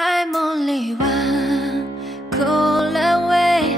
I'm only one call away.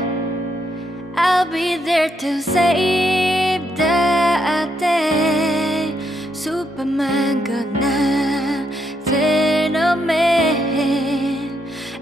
I'll be there to save the day. Superman gonna phenomen.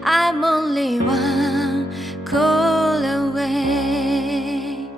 I'm only one call away.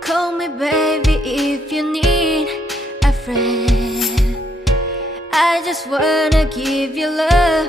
Call me baby if you need I just wanna give you love.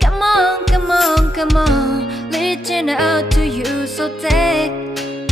Come on, come on, come on. Reaching out to you, so take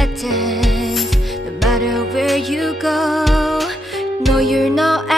a chance. No matter where you go, no, you're not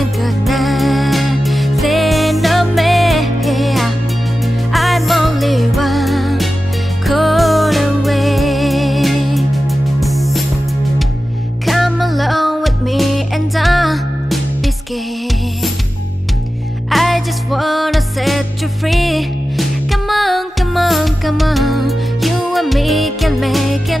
just wanna set you free. Come on, come on, come on. You and me can make it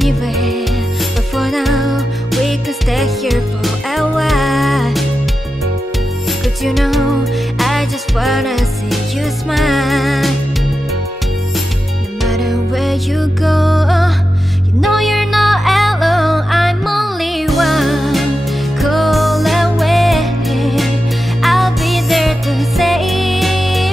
me wait. But for now, we can stay here for a while. Cause you know, I just wanna see you.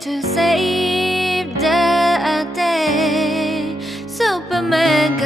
to save the day. Superman